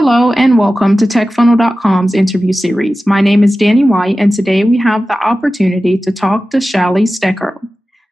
Hello and welcome to TechFunnel.com's interview series. My name is Danny White, and today we have the opportunity to talk to Shally Steckerl.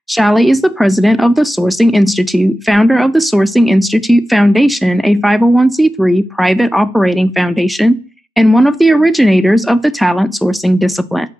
Shally is the president of the Sourcing Institute, founder of the Sourcing Institute Foundation, a 501c3 private operating foundation, and one of the originators of the talent sourcing discipline.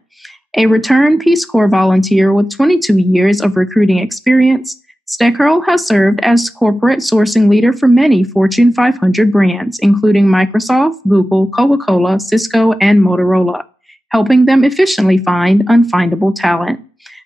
A returned Peace Corps volunteer with 22 years of recruiting experience, Steckerl has served as corporate sourcing leader for many Fortune 500 brands, including Microsoft, Google, Coca Cola, Cisco, and Motorola, helping them efficiently find unfindable talent.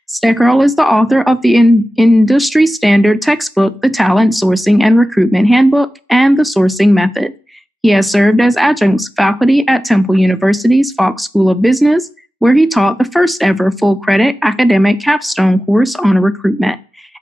Steckerl is the author of the in- industry standard textbook, The Talent Sourcing and Recruitment Handbook, and The Sourcing Method. He has served as adjunct faculty at Temple University's Fox School of Business, where he taught the first ever full credit academic capstone course on recruitment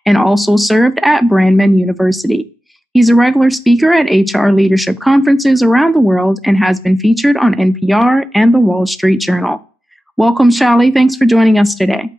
and also served at Brandman University. He's a regular speaker at HR leadership conferences around the world and has been featured on NPR and the Wall Street Journal. Welcome, Shally. Thanks for joining us today.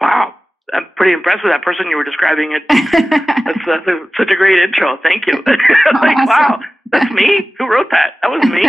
Wow. I'm pretty impressed with that person you were describing. It that's, that's a, such a great intro. Thank you. like, awesome. wow, that's me. Who wrote that? That was me.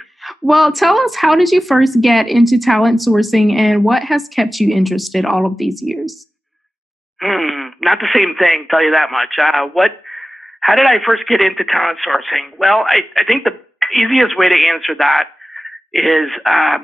well, tell us how did you first get into talent sourcing, and what has kept you interested all of these years? Hmm, not the same thing, tell you that much. Uh, what? How did I first get into talent sourcing? Well, I, I think the easiest way to answer that is uh,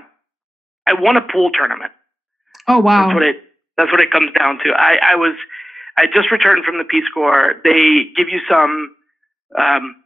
I won a pool tournament. Oh wow! That's what it. That's what it comes down to. I, I was I just returned from the Peace Corps. They give you some, um,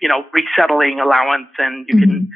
you know, resettling allowance, and you mm-hmm. can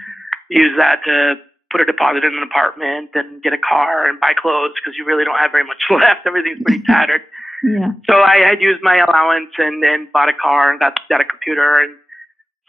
use that to put a deposit in an apartment and get a car and buy clothes because you really don't have very much left. Everything's pretty tattered. Yeah. So I had used my allowance and then bought a car and got, got a computer and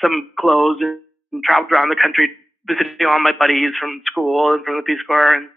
some clothes and, and traveled around the country visiting all my buddies from school and from the Peace Corps and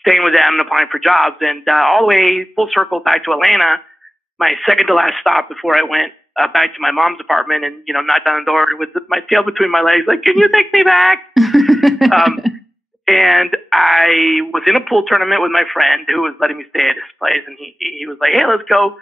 staying with them and applying for jobs. And uh, all the way full circle back to Atlanta, my second to last stop before I went uh, back to my mom's apartment and, you know, knocked on the door with my tail between my legs, like, can you take me back? um, and I was in a pool tournament with my friend who was letting me stay at his place, and he he was like, "Hey, let's go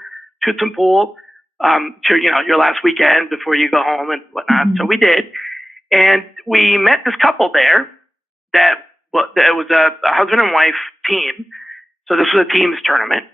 to some pool, um, to you know your last weekend before you go home and whatnot." Mm-hmm. So we did, and we met this couple there that well, that was a, a husband and wife team. So this was a teams tournament,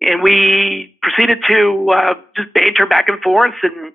and we proceeded to uh, just banter back and forth and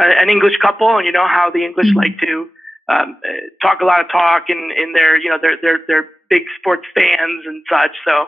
uh, an English couple, and you know how the English mm-hmm. like to um, talk a lot of talk, and, and they're you know they're they're they're big sports fans and such. So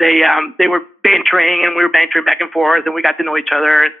they um, they were bantering, and we were bantering back and forth, and we got to know each other. And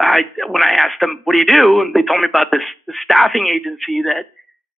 I when I asked them, "What do you do?" and they told me about this, this staffing agency that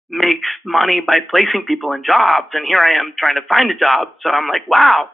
makes money by placing people in jobs. And here I am trying to find a job. So I'm like, wow,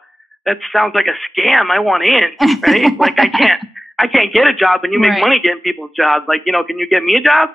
that sounds like a scam. I want in, right? like I can't, I can't get a job and you make right. money getting people's jobs. Like, you know, can you get me a job?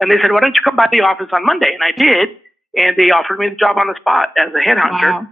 And they said, why don't you come by the office on Monday? And I did. And they offered me the job on the spot as a headhunter. Wow.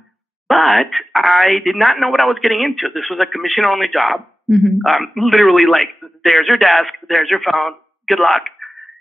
But I did not know what I was getting into. This was a commission only job. Mm-hmm. Um, literally, like, there's your desk, there's your phone, good luck.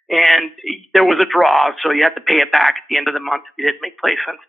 And there was a draw, so you had to pay it back at the end of the month if you didn't make placements.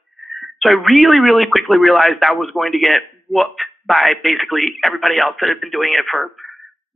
So I really, really quickly realized I was going to get whooped by basically everybody else that had been doing it for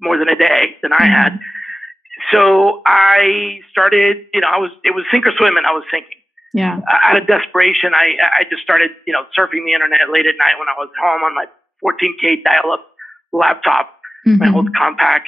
more than a day than I had. Mm-hmm so I started, you know, I was, it was sink or swim and I was sinking. Yeah. Uh, out of desperation, I, I just started, you know, surfing the internet late at night when I was home on my 14K dial up laptop, mm-hmm. my old Compaq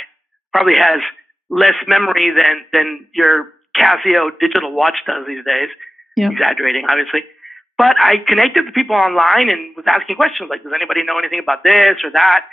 Probably has less memory than, than your Casio digital watch does these days. Yep. Exaggerating, obviously. But I connected to people online and was asking questions like, does anybody know anything about this or that?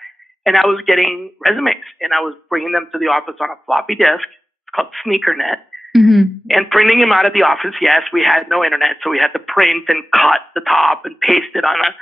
And I was getting resumes and I was bringing them to the office on a floppy disk. It's called SneakerNet. Mm-hmm. And printing them out of the office. Yes, we had no internet, so we had to print and cut the top and paste it on a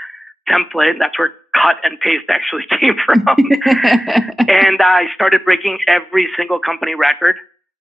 template. That's where cut and paste actually came from. and I started breaking every single company record.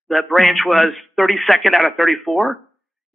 The branch was 32nd out of 34.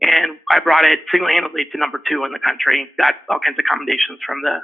And I brought it single handedly to number two in the country. Got all kinds of commendations from the,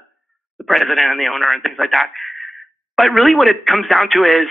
the president and the owner and things like that. But really, what it comes down to is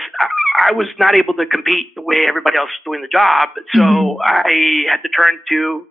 I was not able to compete the way everybody else was doing the job. So mm-hmm. I had to turn to,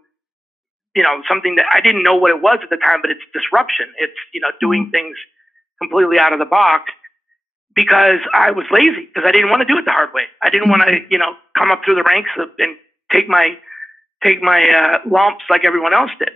you know, something that I didn't know what it was at the time, but it's disruption. It's, you know, doing mm-hmm. things completely out of the box because I was lazy because I didn't want to do it the hard way. I didn't want to, mm-hmm. you know, come up through the ranks and take my take my uh, lumps like everyone else did.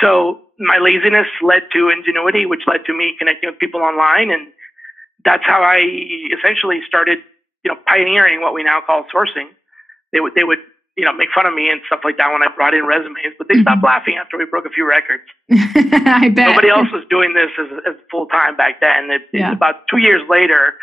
So my laziness led to ingenuity, which led to me connecting with people online, and that's how I essentially started, you know, pioneering what we now call sourcing. They would they would you know make fun of me and stuff like that when I brought in resumes, but they stopped mm-hmm. laughing after we broke a few records. I bet nobody else was doing this as, as full time back then. It, yeah. About two years later,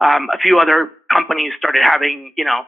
um, a few other companies started having you know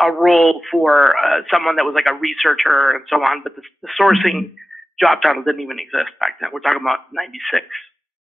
a role for uh, someone that was like a researcher and so on, but the, the sourcing mm-hmm. job title didn't even exist back then. We're talking about 96,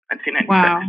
1996. Wow.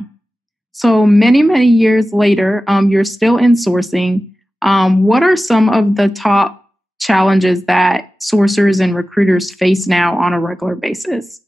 So many, many years later, um, you're still in sourcing. Um, what are some of the top challenges that sourcers and recruiters face now on a regular basis?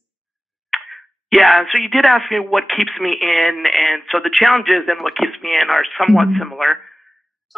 Yeah, so you did ask me what keeps me in, and so the challenges and what keeps me in are somewhat mm-hmm. similar.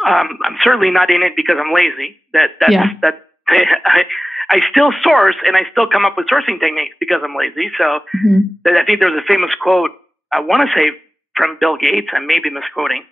Um, I'm certainly not in it because I'm lazy. That that's, yeah. that I, I still source and I still come up with sourcing techniques because I'm lazy. So mm-hmm. I think there's a famous quote I want to say from Bill Gates. I may be misquoting,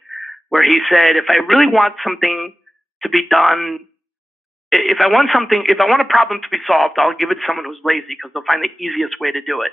where he said, "If I really want something to be done, if I want something, if I want a problem to be solved, I'll give it to someone who's lazy because they'll find the easiest way to do it."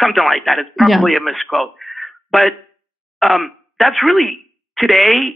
Something like that. It's probably yeah. a misquote, but um, that's really today,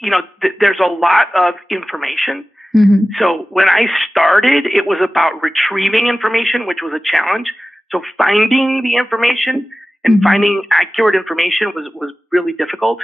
you know, th- there's a lot of information. Mm-hmm. So when I started, it was about retrieving information, which was a challenge. So finding the information and mm-hmm. finding accurate information was, was really difficult.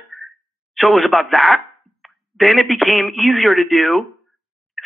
So it was about that. Then it became easier to do.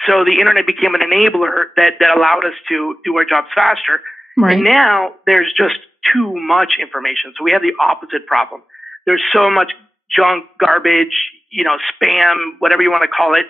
So the internet became an enabler that, that allowed us to do our jobs faster. Right. And now there's just too much information. So we have the opposite problem. There's so much junk, garbage, you know, spam, whatever you want to call it,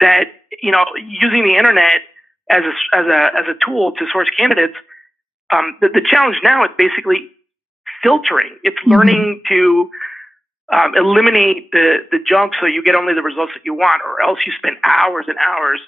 that, you know, using the internet as a, as a, as a tool to source candidates, um, the, the challenge now is basically filtering. It's mm-hmm. learning to um, eliminate the, the junk so you get only the results that you want, or else you spend hours and hours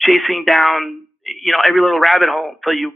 chasing down, you know, every little rabbit hole until you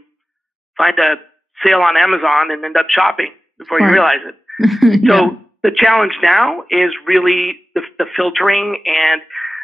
find a sale on Amazon and end up shopping before right. you realize it. so the challenge now is really the, the filtering and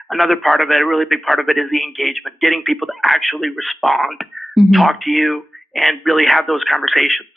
another part of it, a really big part of it is the engagement, getting people to actually respond, mm-hmm. talk to you, and really have those conversations.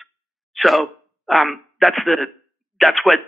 So um, that's the that's what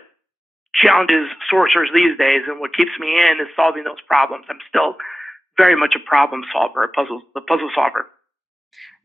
challenges sourcers these days, and what keeps me in is solving those problems. I'm still very much a problem solver, a puzzle a puzzle solver.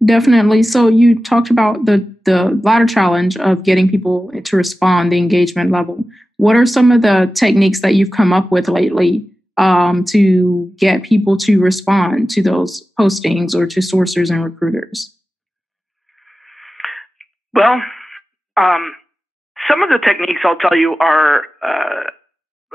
Definitely. So you talked about the the latter challenge of getting people to respond, the engagement level. What are some of the techniques that you've come up with lately um, to get people to respond to those postings or to sourcers and recruiters? Well, um, some of the techniques I'll tell you are uh,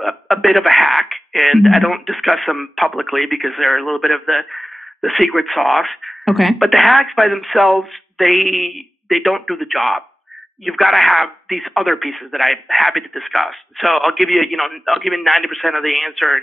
a, a, bit of a hack, and mm-hmm. I don't discuss them publicly because they're a little bit of the the secret sauce. Okay. But the hacks by themselves, they they don't do the job. You've got to have these other pieces that I'm happy to discuss. So I'll give you, you know, I'll give you 90% of the answer.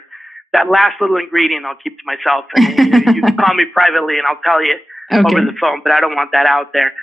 That last little ingredient I'll keep to myself. And you, know, you can call me privately and I'll tell you okay. over the phone, but I don't want that out there.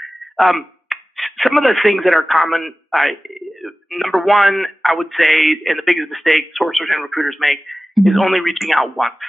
Um, some of the things that are common, uh, number one, I would say, and the biggest mistake sourcers and recruiters make mm-hmm. is only reaching out once.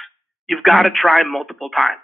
You've got to try multiple times.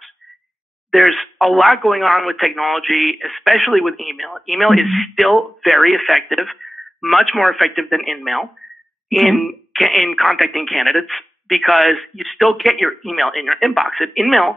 There's a lot going on with technology, especially with email. Email mm-hmm. is still very effective, much more effective than InMail in mm-hmm. in contacting candidates because you still get your email in your inbox. And InMail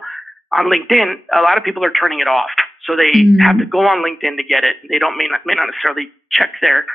on LinkedIn, a lot of people are turning it off, so they mm-hmm. have to go on LinkedIn to get it. They don't may not, may not necessarily check their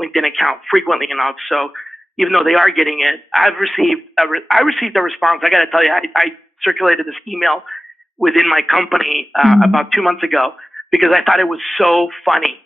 LinkedIn account frequently enough. So even though they are getting it, I've received a re- I received a response. I got to tell you, I, I, circulated this email within my company uh, mm-hmm. about two months ago because I thought it was so funny.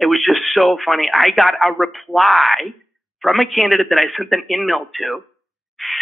It was just so funny. I got a reply from a candidate that I sent an email to.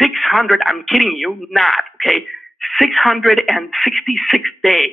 600, I'm kidding you, not, okay? 666 days.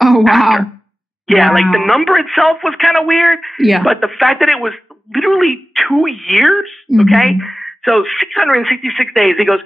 Oh, wow. After. Yeah, wow. like the number itself was kind of weird. Yeah. But the fact that it was literally two years, mm-hmm. okay? So 666 days. He goes,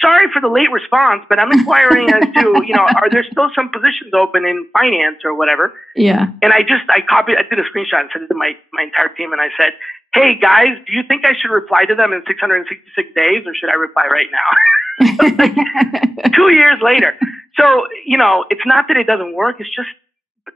sorry for the late response, but I'm inquiring as to, you know, are there still some positions open in finance or whatever? Yeah. And I just, I copied, I did a screenshot and sent it to my, my entire team and I said, hey guys, do you think I should reply to them in 666 days or should I reply right now? two years later. So, you know, it's not that it doesn't work, it's just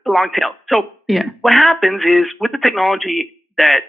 the long tail. So, Yeah. what happens is with the technology that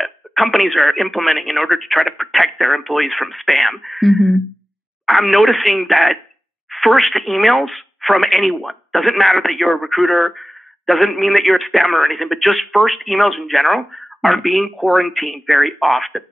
uh, companies are implementing in order to try to protect their employees from spam, hmm I'm noticing that first emails from anyone doesn't matter that you're a recruiter, doesn't mean that you're a spammer or anything, but just first emails in general are being quarantined very often.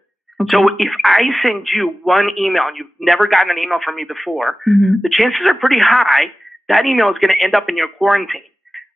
Okay. So if I send you one email and you've never gotten an email from me before, hmm the chances are pretty high that email is going to end up in your quarantine.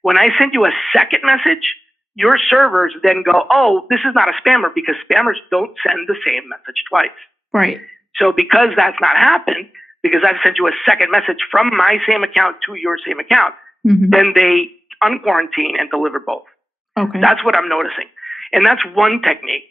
When I send you a second message, your servers then go, oh, this is not a spammer because spammers don't send the same message twice. Right. So because that's not happened, because I've sent you a second message from my same account to your same account, hmm then they unquarantine and deliver both. Okay. That's what I'm noticing. And that's one technique.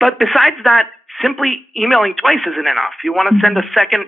But besides that, simply emailing twice isn't enough. You want to send a second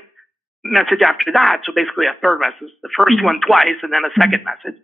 message after that. So basically a third message, the 1st Mhm. one twice and then a 2nd message.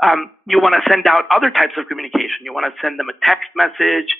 Um, you want to send out other types of communication. You want to send them a text message,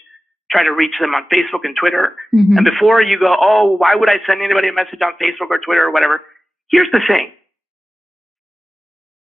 try to reach them on Facebook and Twitter. Mhm. And before you go, oh, why would I send anybody a message on Facebook or Twitter or whatever? Here's the thing.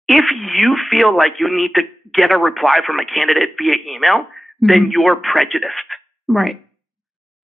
If you feel like you need to get a reply from a candidate via email, then Mhm. you're prejudiced. right.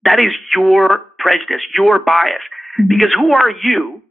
That is your prejudice, your bias. Mhm. Because who are you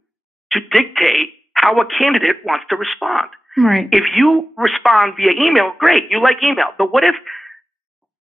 to dictate how a candidate wants to respond? right. If you respond via email, great, you like email. But what if,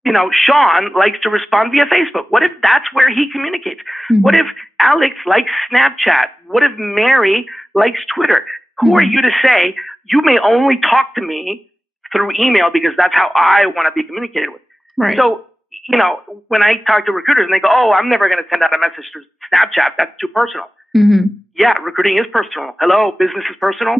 you know, Sean likes to respond via Facebook? What if that's where he communicates? Mhm. What if Alex likes Snapchat? What if Mary likes Twitter? Who are Mhm. you to say you may only talk to me through email because that's how I want to be communicated with? Right. So, you know, when I talk to recruiters and they go, "Oh, I'm never going to send out a message through Snapchat. That's too personal." hmm Yeah, recruiting is personal. Hello, business is personal.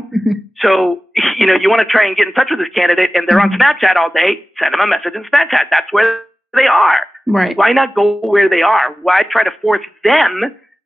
So, you know, you want to try and get in touch with this candidate and they're on Snapchat all day, send them a message in Snapchat. That's where they are. right. Why not go where they are? Why try to force them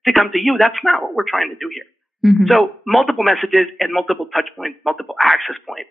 to come to you? That's not what we're trying to do here. Mhm. So, multiple messages and multiple touch points, multiple access points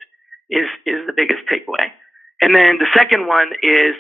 is is the biggest takeaway. And then the second one is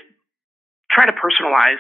try to personalize.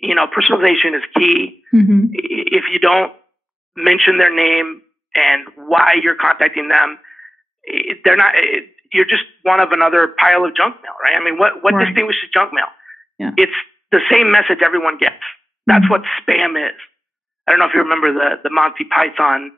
You know, personalization is key. Mhm. If you don't mention their name and why you're contacting them, they're not. You're just one of another pile of junk mail, right? I mean, what what Right. distinguishes junk mail? Yeah. It's the same message everyone gets. That's Mhm. what spam is. I don't know if you remember the the Monty Python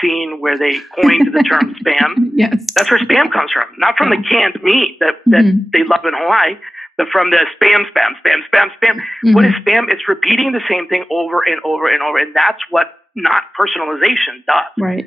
scene where they coined the term spam. Yes. That's where spam comes from, not from the canned meat that, that Mhm. they love in Hawaii, but from the spam, spam, spam, spam, spam. What is spam? It's repeating the same thing over and over and over, and that's what not personalization does. Right.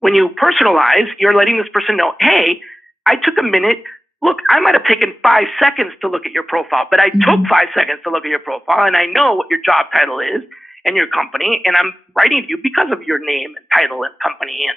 When you personalize, you're letting this person know, hey, I took a minute. Look, I might have taken five seconds to look at your profile, but I Mhm. took five seconds to look at your profile, and I know what your job title is and your company, and I'm writing to you because of your name and title and company and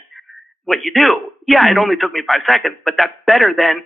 what you do. Yeah, it Mhm. only took me five seconds, but that's better than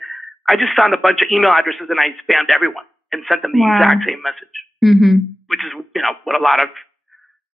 I just found a bunch of email addresses and I spammed everyone and sent them the Wow. exact same message, hmm which is you know what a lot of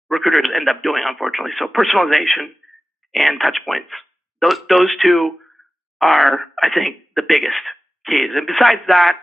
recruiters end up doing, unfortunately. So personalization and touch points. Those those two are, I think, the biggest keys. And besides that,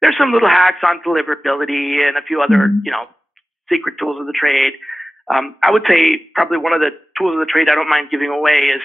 there's some little hacks on deliverability and a few other, Mhm. you know, secret tools of the trade. Um, I would say probably one of the tools of the trade I don't mind giving away is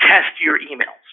test your emails.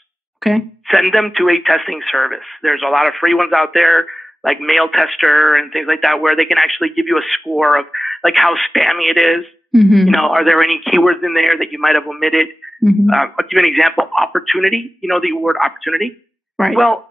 Okay. Send them to a testing service. There's a lot of free ones out there, like Mail Tester and things like that, where they can actually give you a score of like how spammy it is. hmm You know, are there any keywords in there that you might have omitted? hmm Uh, I'll give you an example. Opportunity. You know the word opportunity. right. Well,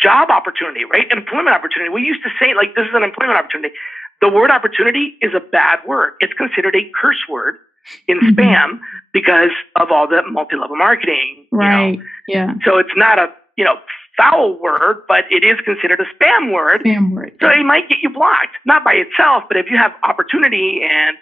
job opportunity, right? Employment opportunity. We used to say like this is an employment opportunity. The word opportunity is a bad word. It's considered a curse word in Mhm. spam because of all the multi-level marketing. you know. right. Yeah. So it's not a you know foul word, but it is considered a spam word. Spam word. So it might get you blocked, not by itself, but if you have opportunity and,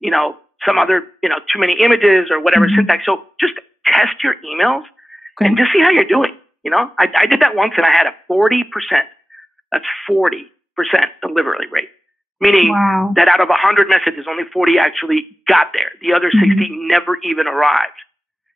you know, some other, you know, too many images or whatever Mhm. syntax. So just test your emails Okay. and just see how you're doing. You know, I, I did that once and I had a 40%. That's 40% delivery rate, meaning Wow. that out of 100 messages, only 40 actually got there. The other 60 never even arrived.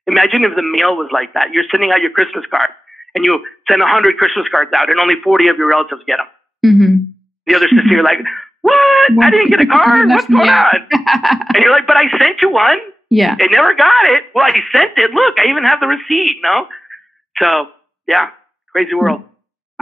Imagine if the mail was like that. You're sending out your Christmas card and you send 100 Christmas cards out and only 40 of your relatives get them. hmm The other sister, you're like, what? I didn't get a card. What's going on? And you're like, but I sent you one. Yeah. I never got it. Well, I sent it. Look, I even have the receipt. No. So yeah, crazy world.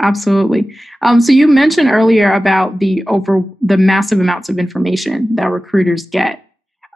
Absolutely. Um, so you mentioned earlier about the over the massive amounts of information that recruiters get.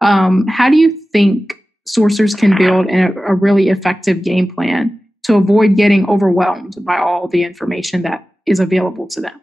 Um, how do you think sourcers can build a, a really effective game plan to avoid getting overwhelmed by all the information that is available to them?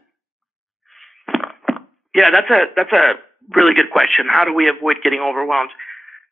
Yeah, that's a that's a really good question. How do we avoid getting overwhelmed?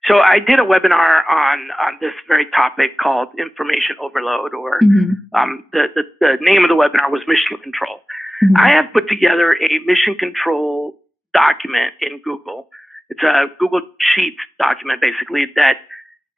So I did a webinar on on this very topic called information overload, or mm-hmm. um, the, the, the name of the webinar was mission control. Mm-hmm. I have put together a mission control document in Google. It's a Google Sheets document basically that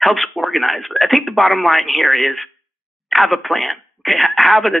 helps organize. I think the bottom line here is have a plan. Okay, have a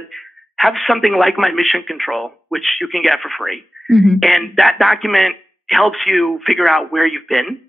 have something like my mission control, which you can get for free, mm-hmm. and that document helps you figure out where you've been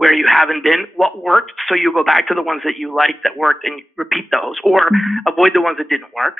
where you haven't been, what worked, so you go back to the ones that you liked that worked and repeat those, or mm-hmm. avoid the ones that didn't work.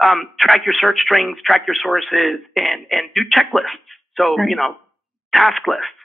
Um, track your search strings, track your sources, and and do checklists. So right. you know, task lists.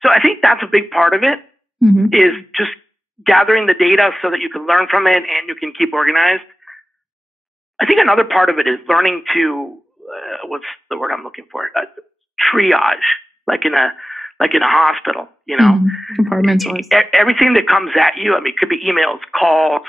So I think that's a big part of it. Mm-hmm. Is just gathering the data so that you can learn from it and you can keep organized. I think another part of it is learning to uh, what's the word I'm looking for? Uh, triage, like in a like in a hospital, you know, mm, everything that comes at you. I mean, it could be emails, calls.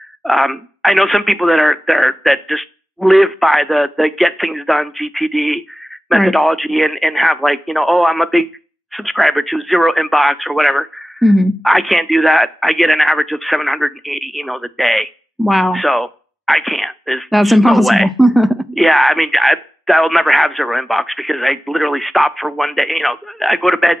Um, I know some people that are that are, that just live by the the get things done GTD methodology right. and and have like you know, oh, I'm a big subscriber to zero inbox or whatever. Mm-hmm. I can't do that. I get an average of 780 emails a day. Wow. So I can't. There's That's impossible. No yeah, I mean, I, I'll never have zero inbox because I literally stop for one day. You know, I go to bed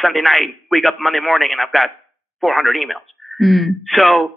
Sunday night, wake up Monday morning, and I've got 400 emails. Mm. So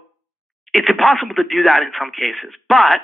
it's impossible to do that in some cases. But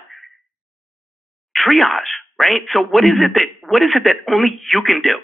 triage, right? So what mm-hmm. it that what is it that only you can do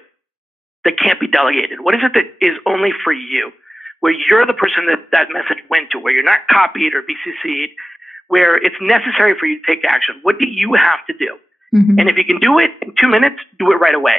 that can't be delegated? What is it that is only for you? Where you're the person that that message went to, where you're not copied or BCC'd, where it's necessary for you to take action. What do you have to do? Mm-hmm. And if you can do it in two minutes, do it right away.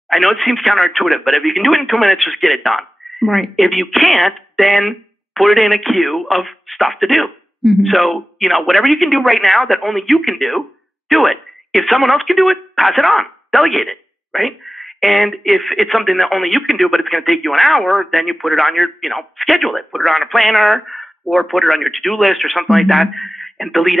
I know it seems counterintuitive, but if you can do it in two minutes, just get it done. Right. If you can't, then put it in a queue of stuff to do. Mm-hmm. So, you know, whatever you can do right now that only you can do, do it. If someone else can do it, pass it on, delegate it, right? And if it's something that only you can do, but it's going to take you an hour, then you put it on your, you know, schedule it, put it on a planner or put it on your to do list or something mm-hmm. like that and delete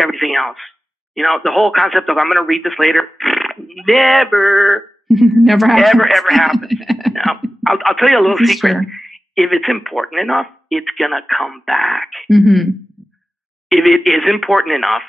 everything else. You know, the whole concept of I'm going to read this later never, never happens. ever, ever happens. now, I'll, I'll, tell you a little secret. True. If it's important enough, it's going to come back. Mm-hmm. If it is important enough,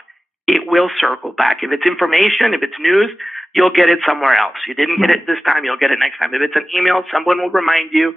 it will circle back. If it's information, if it's news, you'll get it somewhere else. You didn't get it this time, you'll get it next time. If it's an email, someone will remind you.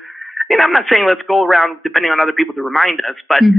And I'm not saying let's go around depending on other people to remind us, but mm-hmm.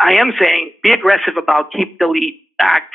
I am saying be aggressive about keep, delete, act,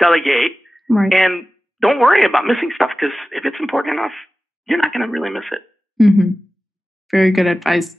delegate, right. and don't worry about missing stuff because if it's important enough, you're not going to really miss it. Mm-hmm. Very good advice.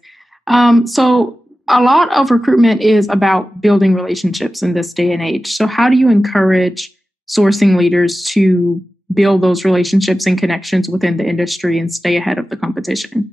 Um, so, a lot of recruitment is about building relationships in this day and age. So, how do you encourage sourcing leaders to build those relationships and connections within the industry and stay ahead of the competition?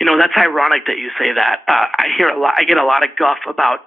You know, that's ironic that you say that. Uh, I hear a lot. I get a lot of guff about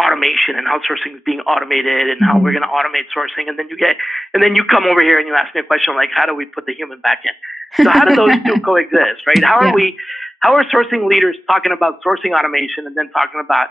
automation and how sourcing is being automated and how we're mm-hmm. going to automate sourcing. And then you get and then you come over here and you ask me a question like how do we put the human back in? So how do those two coexist right? How are yeah. we how are sourcing leaders talking about sourcing automation and then talking about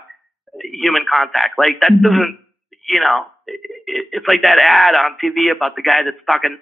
human contact? Like that mm-hmm. doesn't you know it, it's like that ad on tv about the guy that's talking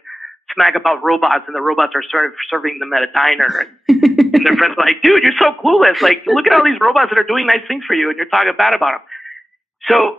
smack about robots and the robots are sort of serving them at a diner. And, and their friends are like dude you're so clueless. Like look at all these robots that are doing nice things for you and you're talking bad about them so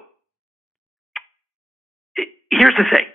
here's the thing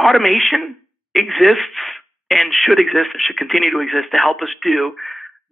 automation exists and should exist and should continue to exist to help us do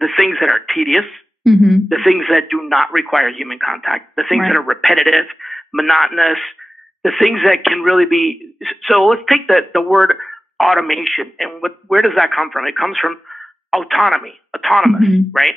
the things that are tedious, mm-hmm. the things that do not require human contact, the things right. that are repetitive, monotonous, the things that can really be. So let's take the, the word automation and what, where does that come from? It comes from autonomy, autonomous, mm-hmm. right?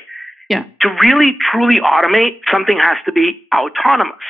Yeah. To really truly automate, something has to be autonomous.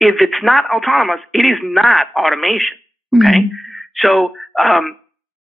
If it's not autonomous, it is not automation. Okay. Mm-hmm. So, um,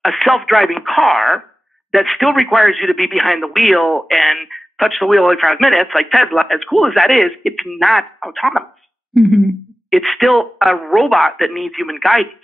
a self driving car that still requires you to be behind the wheel and touch the wheel every five minutes, like Tesla, as cool as that is, it's not autonomous. Mm-hmm. It's still a robot that needs human guidance.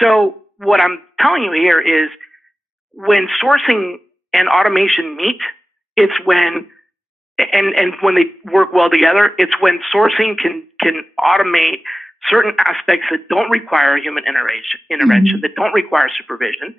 So what I'm telling you here is when sourcing and automation meet, it's when and and when they work well together, it's when sourcing can can automate certain aspects that don't require human intervention, intervention mm-hmm. that don't require supervision.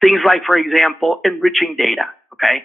Things like, for example, enriching data. Okay,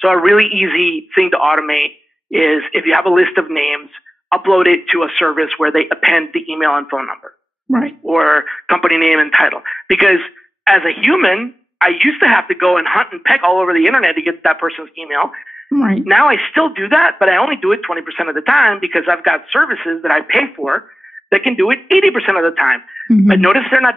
so a really easy thing to automate is if you have a list of names, upload it to a service where they append the email and phone number. Right. Or company name and title. Because as a human, I used to have to go and hunt and peck all over the internet to get that person's email. Right. Now I still do that, but I only do it 20% of the time because I've got services that I pay for that can do it 80% of the time. Mm-hmm. But notice they're not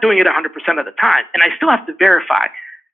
doing it 100% of the time. And I still have to verify.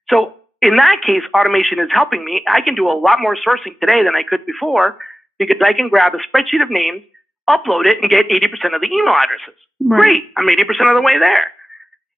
So in that case, automation is helping me. I can do a lot more sourcing today than I could before because I can grab a spreadsheet of names, upload it, and get 80% of the email addresses. Right. Great. I'm 80% of the way there.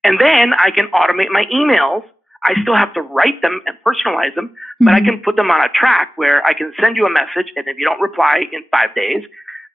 And then I can automate my emails. I still have to write them and personalize them, mm-hmm. but I mm-hmm. can put them on a track where I can send you a message, and if you don't reply in five days,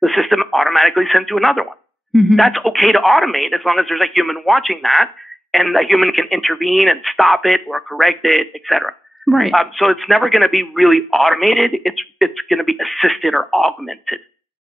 the system automatically sends you another one. Mm-hmm. That's okay to automate as long as there's a human watching that and the human can intervene and stop it or correct it, etc. Right. Um, so it's never going to be really automated. It's it's going to be assisted or augmented,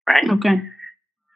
right? Okay.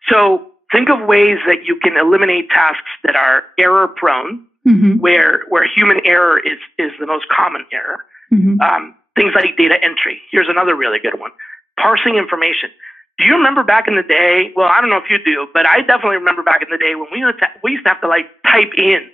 So think of ways that you can eliminate tasks that are error prone, mm-hmm. where where human error is is the most common error. Mm-hmm. Um, things like data entry. Here's another really good one: parsing information. Do you remember back in the day? Well, I don't know if you do, but I definitely remember back in the day when we used to, we used to have to like type in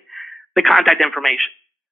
the contact information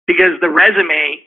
because the resume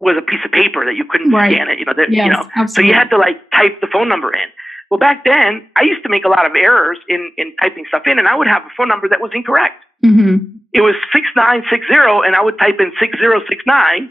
was a piece of paper that you couldn't right. scan it. You know, that, yes, you know, absolutely. so you had to like type the phone number in. Well, back then, I used to make a lot of errors in in typing stuff in, and I would have a phone number that was incorrect. Mm-hmm. It was six nine six zero, and I would type in six zero six nine,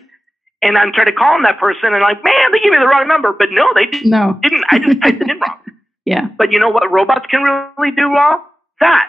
and I'm trying to call on that person, and like, man, they gave me the wrong number, but no, they didn't. No. didn't. I just typed it in wrong. Yeah. But you know what robots can really do well? That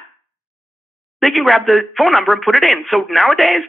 they can grab the phone number and put it in. So nowadays,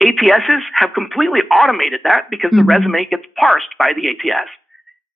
ATSs have completely automated that because mm-hmm. the resume gets parsed by the ATS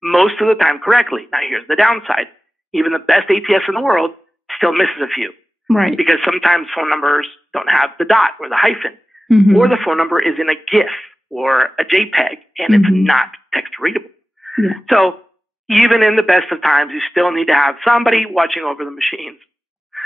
most of the time correctly. Now, here's the downside even the best ATS in the world still misses a few. Right. Because sometimes phone numbers don't have the dot or the hyphen, mm-hmm. or the phone number is in a GIF or a JPEG and mm-hmm. it's not text readable. Yeah. So, even in the best of times, you still need to have somebody watching over the machines.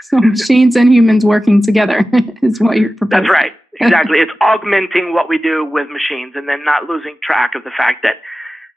So machines and humans working together is what you're proposing. That's right. Exactly. it's augmenting what we do with machines and then not losing track of the fact that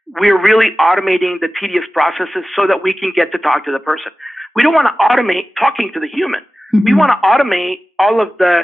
we're really automating the tedious processes so that we can get to talk to the person. We don't want to automate talking to the human. Mm-hmm. We want to automate all of the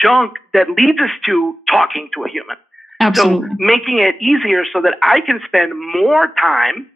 junk that leads us to talking to a human. Absolutely. So making it easier so that I can spend more time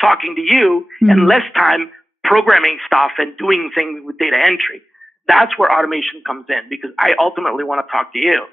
talking to you mm-hmm. and less time programming stuff and doing things with data entry. That's where automation comes in because I ultimately want to talk to you.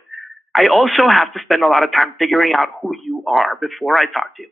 I also have to spend a lot of time figuring out who you are before I talk to you.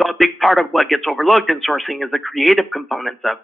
So a big part of what gets overlooked in sourcing is the creative components of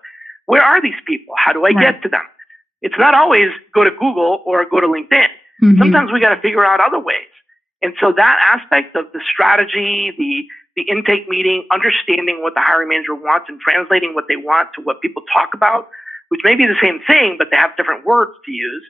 where are these people? How do I right. get to them? It's not always go to Google or go to LinkedIn. Mm-hmm. Sometimes we got to figure out other ways. And so that aspect of the strategy, the the intake meeting, understanding what the hiring manager wants and translating what they want to what people talk about, which may be the same thing, but they have different words to use.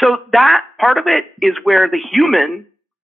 So that part of it is where the human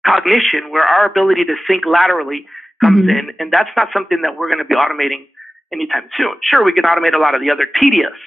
cognition, where our ability to think laterally comes mm-hmm. in. And that's not something that we're going to be automating anytime soon. Sure, we can automate a lot of the other tedious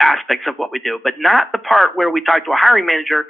aspects of what we do, but not the part where we talk to a hiring manager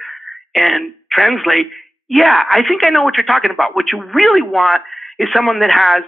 and translate, yeah, I think I know what you're talking about. What you really want is someone that has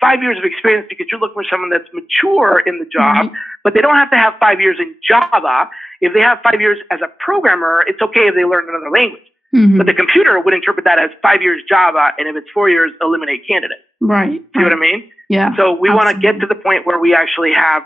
five years of experience because you're looking for someone that's mature in the job, mm-hmm. but they don't have to have five years in Java. If they have five years as a programmer, it's okay if they learn another language. Mm-hmm. But the computer would interpret that as five years Java, and if it's four years, eliminate candidate. Right. See right. what I mean? Yeah. So we want to get to the point where we actually have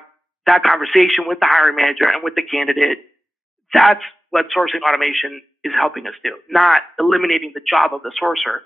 that conversation with the hiring manager and with the candidate. That's what sourcing automation is helping us do. Not eliminating the job of the sourcer,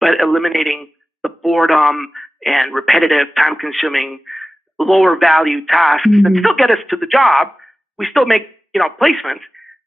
but eliminating the boredom and repetitive, time consuming, lower value tasks mm-hmm. that still get us to the job. We still make, you know, placements,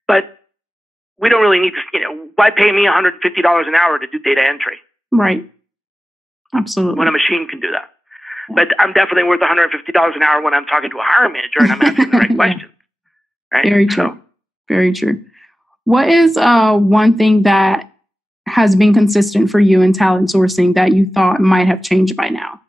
but we don't really need to, you know, why pay me $150 an hour to do data entry? Right. Absolutely. When a machine can do that. But I'm definitely worth $150 an hour when I'm talking to a hiring manager and I'm asking the right questions. Right? Very true. So, Very true. What is uh, one thing that has been consistent for you in talent sourcing that you thought might have changed by now?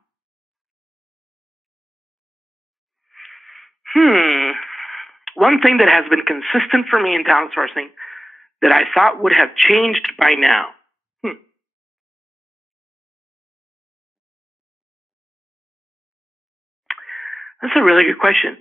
Hmm. One thing that has been consistent for me in talent sourcing that I thought would have changed by now. Hmm. That's a really good question.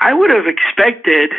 I would have expected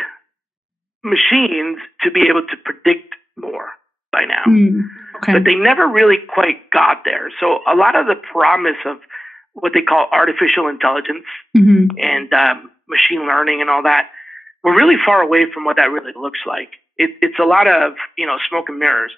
machines to be able to predict more by now. Mm, okay. But they never really quite got there. So a lot of the promise of what they call artificial intelligence mm-hmm. and um, machine learning and all that, we're really far away from what that really looks like. It, it's a lot of you know smoke and mirrors.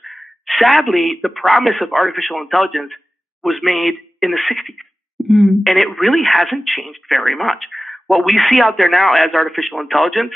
Sadly, the promise of artificial intelligence was made in the 60s, mm-hmm. and it really hasn't changed very much. What we see out there now as artificial intelligence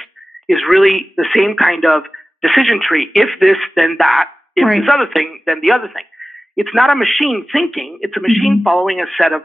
is really the same kind of decision tree. If this, then that. If right. this other thing, then the other thing. It's not a machine thinking. It's a machine mm-hmm. following a set of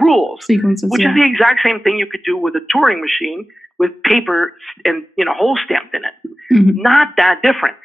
rules, Sequences, which yeah. is the exact same thing you could do with a Turing machine with paper and you know hole stamped in it. Mm-hmm. Not that different.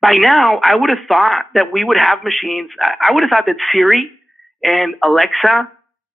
By now, I would have thought that we would have machines. I would have thought that Siri and Alexa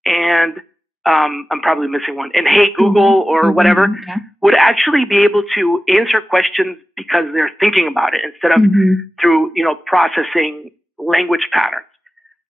and um, I'm probably missing one, and Hey Google mm-hmm. or mm-hmm. whatever yeah. would actually be able to answer questions because they're thinking about it instead of mm-hmm. through you know processing language patterns.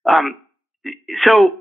Um, so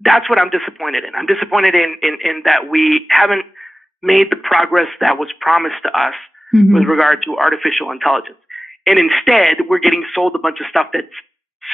that's what I'm disappointed in. I'm disappointed in, in, in that we haven't made the progress that was promised to us mm-hmm. with regard to artificial intelligence. And instead, we're getting sold a bunch of stuff that's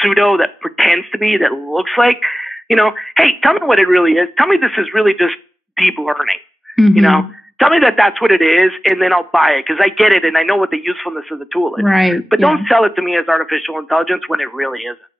pseudo, that pretends to be, that looks like, you know, hey, tell me what it really is. Tell me this is really just deep learning. Mm-hmm. You know, tell me that that's what it is, and then I'll buy it because I get it and I know what the usefulness of the tool is. Right. But yeah. don't sell it to me as artificial intelligence when it really isn't.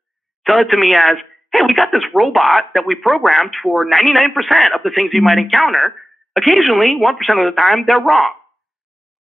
Sell it to me as hey, we got this robot that we programmed for 99% of the things you might mm-hmm. encounter. Occasionally, 1% of the time, they're wrong.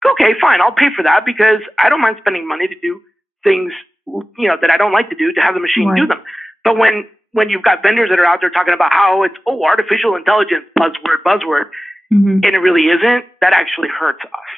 Okay, fine, I'll pay for that because I don't mind spending money to do things you know that I don't like to do to have the machine right. do them. But when when you've got vendors that are out there talking about how it's oh artificial intelligence buzzword buzzword mm-hmm. and it really isn't, that actually hurts us.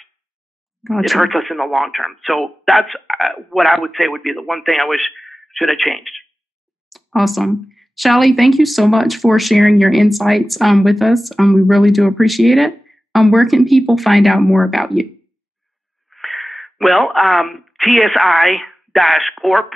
Gotcha. It hurts us in the long term. So that's uh, what I would say would be the one thing I wish should have changed. Awesome. Shally, thank you so much for sharing your insights um, with us. Um, we really do appreciate it. Um, where can people find out more about you? Well, um, TSI-corp.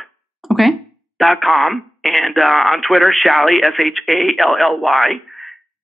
Okay. Dot com and uh, on Twitter, Shally S H A L L Y,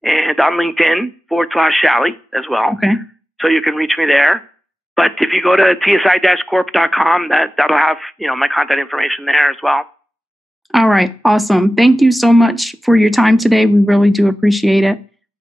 and on LinkedIn forward slash Shally as well. Okay. So you can reach me there. But if you go to tsi-corp.com, that that'll have you know my contact information there as well. All right, awesome. Thank you so much for your time today. We really do appreciate it.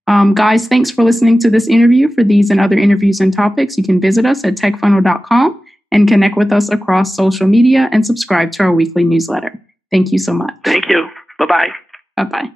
Um, guys, thanks for listening to this interview. For these and other interviews and topics, you can visit us at techfunnel.com and connect with us across social media and subscribe to our weekly newsletter. Thank you so much. Thank you. Bye bye. Bye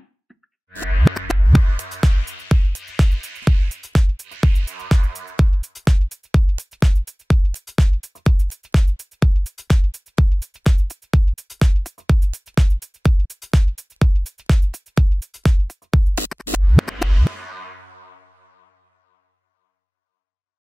bye.